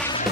Yeah.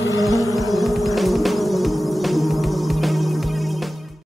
Senhor.